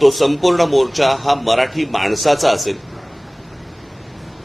तो संपूर्ण मोर्चा हा मराठी माणसाचा असेल.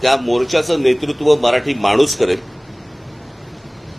त्या मोर्चाचं नेतृत्व मराठी माणूस करेल.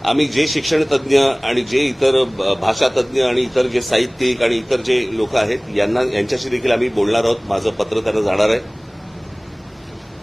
आम्ही जे शिक्षण तज्ज्ञ आणि जे इतर ब- भाषा तज्ज्ञ आणि इतर जे साहित्यिक आणि इतर जे लोक आहेत यांना यांच्याशी देखील आम्ही बोलणार आहोत. माझं पत्र त्यांना जाणार आहे.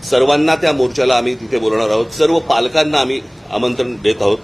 सर्वांना त्या मोर्चाला आम्ही तिथे बोलणार आहोत. सर्व पालकांना आम्ही आमंत्रण देत आहोत.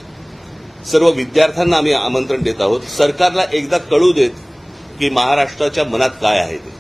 सर्व विद्यार्थ्यांना आम्ही आमंत्रण देत आहोत. सरकारला एकदा कळू देत की महाराष्ट्राच्या मनात काय आहे ते.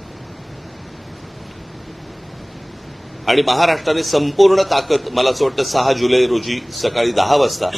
आणि महाराष्ट्राने संपूर्ण ताकद मला असं वाटतं सहा जुलै रोजी सकाळी दहा वाजता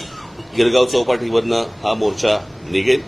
गिरगाव चौपाटीवरनं हा मोर्चा निघेल.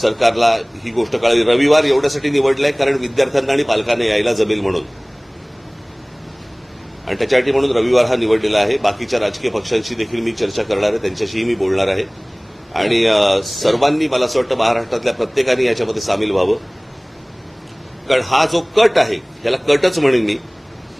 सरकारला ही गोष्ट कळाली. रविवार एवढ्यासाठी निवडलाय कारण विद्यार्थ्यांना आणि पालकांना यायला जमेल म्हणून. आणि त्याच्यासाठी म्हणून रविवार हा निवडलेला आहे. बाकीच्या राजकीय पक्षांशी देखील मी चर्चा करणार आहे. त्यांच्याशीही मी बोलणार आहे. आणि सर्वांनी मला असं वाटतं महाराष्ट्रातल्या प्रत्येकाने याच्यामध्ये सामील व्हावं. कारण हा जो कट आहे याला कटच म्हणेन मी.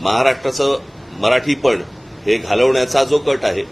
महाराष्ट्राचं मराठीपण हे घालवण्याचा जो कट आहे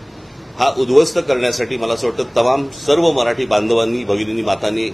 हा उद्ध्वस्त करण्यासाठी मला असं वाटतं तमाम सर्व मराठी बांधवांनी भगिनींनी मातांनी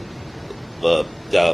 त्या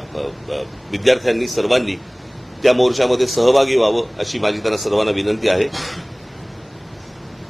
विद्यार्थ्यांनी सर्वांनी त्या मोर्चामध्ये सहभागी व्हावं अशी माझी त्यांना सर्वांना विनंती आहे.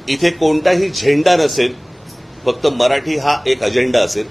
इथे कोणताही झेंडा नसेल फक्त मराठी हा एक अजेंडा असेल.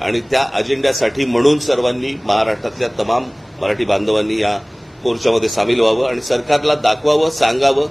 आणि त्या अजेंड्यासाठी म्हणून सर्वांनी महाराष्ट्रातल्या तमाम मराठी बांधवांनी या मोर्चामध्ये सामील व्हावं आणि सरकारला दाखवावं सांगावं.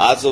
आज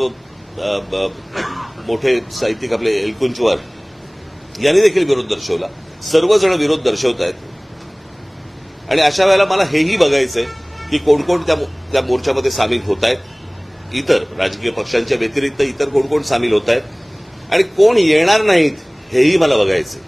मोठे साहित्यिक आपले एलकुंचवार यांनी देखील विरोध दर्शवला. सर्वजण विरोध दर्शवत आहेत. आणि अशा वेळेला मला हेही बघायचंय की कोण कोण त्या त्या मोर्चामध्ये सामील होत आहेत. इतर राजकीय पक्षांच्या व्यतिरिक्त इतर कोण कोण सामील होत आहेत. आणि कोण येणार नाहीत हेही मला बघायचं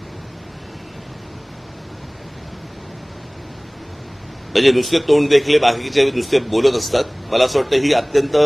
म्हणजे नुसते तोंड देखले बाकीचे नुसते बोलत असतात. मला असं वाटतं ही अत्यंत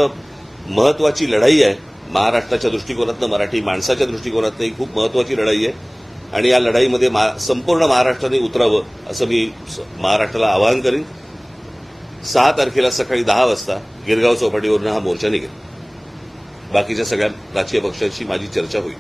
महत्वाची लढाई आहे. महाराष्ट्राच्या दृष्टिकोनातनं मराठी माणसाच्या दृष्टिकोनातनं ही खूप महत्वाची लढाई आहे. आणि या लढाईमध्ये मा- संपूर्ण महाराष्ट्राने उतरावं असं मी महाराष्ट्राला आवाहन करीन. सहा तारखेला सकाळी दहा वाजता गिरगाव चौपाटीवरून हा मोर्चा निघेल. बाकीच्या सगळ्या राजकीय पक्षांशी माझी चर्चा होईल.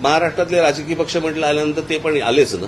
महाराष्ट्रातले राजकीय पक्ष म्हटलं आल्यानंतर ते पण आलेच ना.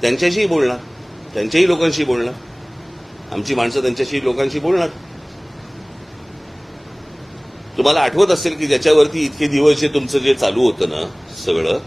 त्यांच्याशीही बोलणार. त्यांच्याही लोकांशी बोलणार. आमची माणसं त्यांच्याशी लोकांशी बोलणार. तुम्हाला आठवत असेल की ज्याच्यावरती इतके दिवस जे तुमचं जे चालू होतं ना सगळं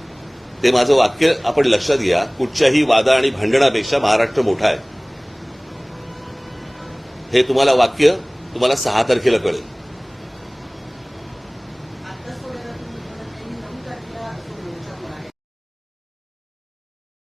ते माझं वाक्य आपण लक्षात घ्या. कुठच्याही वादा आणि भांडणापेक्षा महाराष्ट्र मोठा आहे. हे तुम्हाला वाक्य तुम्हाला सहा तारखेला कळेल.